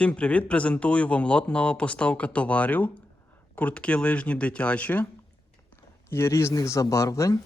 Всім привіт! Презентую вам лот нова поставка товарів. Куртки лижні дитячі. Є різних забарвлень.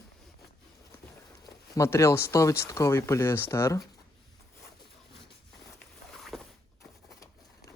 Матеріал 100% поліестер.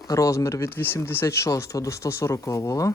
Розмір від 86 до 140. В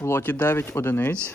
лоті 9 одиниць.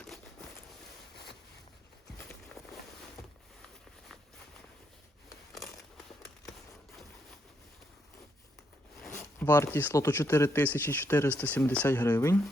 Вартість лоту 4470 гривень.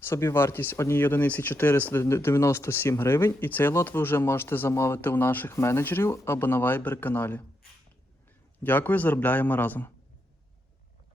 Собівартість однієї одиниці 497 гривень, і цей лот ви вже можете замовити у наших менеджерів або на Viber каналі. Дякую, заробляємо разом.